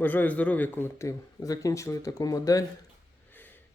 Бажаю здоров'я колектив. Закінчили таку модель.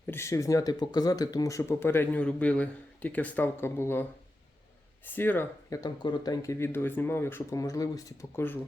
Рішив зняти показати, тому що попередньо робили, тільки вставка була сіра. Я там коротеньке відео знімав, якщо по можливості покажу.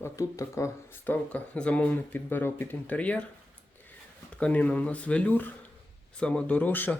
А тут така вставка. Замовник підбирав під інтер'єр. Тканина у нас велюр, сама дорожча.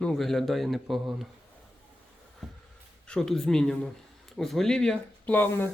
Ну, виглядає непогано. Що тут змінено? Узголів'я плавне,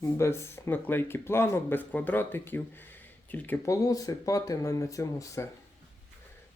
без наклейки планок, без квадратиків, тільки полоси, патина, і на цьому все.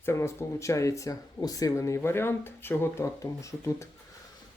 Це в нас виходить усилений варіант. Чого так? Тому що тут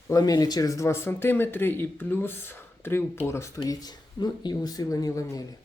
ламелі через 2 см і плюс 3 упора стоїть. Ну і усилені ламелі.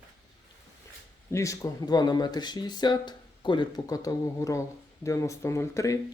Ліжко 2 на 1,60 м, колір по каталогу RAL 9003.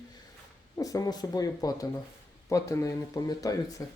Ну, само собою патина. Патина я не пам'ятаю це.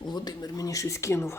Володимир мені щось кинув.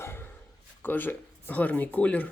Каже, гарний колір.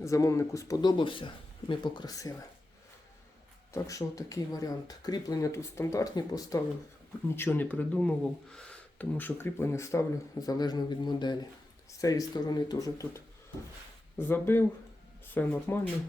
Замовнику сподобався, ми покрасили. Так що такий варіант. Кріплення тут стандартні поставив, нічого не придумував, тому що кріплення ставлю залежно від моделі. З цієї сторони теж тут забив, все нормально.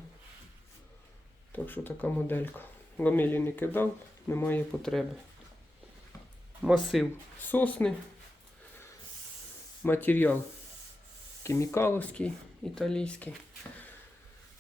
Так що така моделька. Ламелі не кидав, немає потреби. Масив сосни. Матеріал хімікаловський, італійський.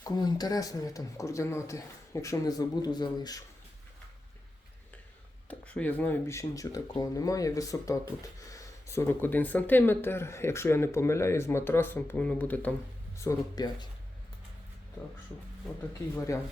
Кому інтересно, я там координати, якщо не забуду, залишу. Так що я знаю, більше нічого такого немає. Висота тут 41 см. Якщо я не помиляюсь, з матрасом повинно бути там 45 Так що, отакий варіант.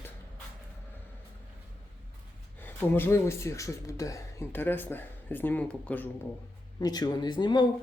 По можливості, якщо щось буде інтересне, зніму, покажу, бо нічого не знімав.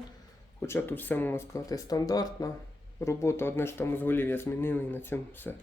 Хоча тут все можна сказати стандартна. Робота одне ж там з я змінив і на цьому все.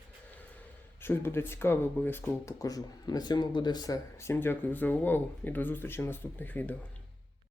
Щось буде цікаве, обов'язково покажу. На цьому буде все. Всім дякую за увагу і до зустрічі в наступних відео.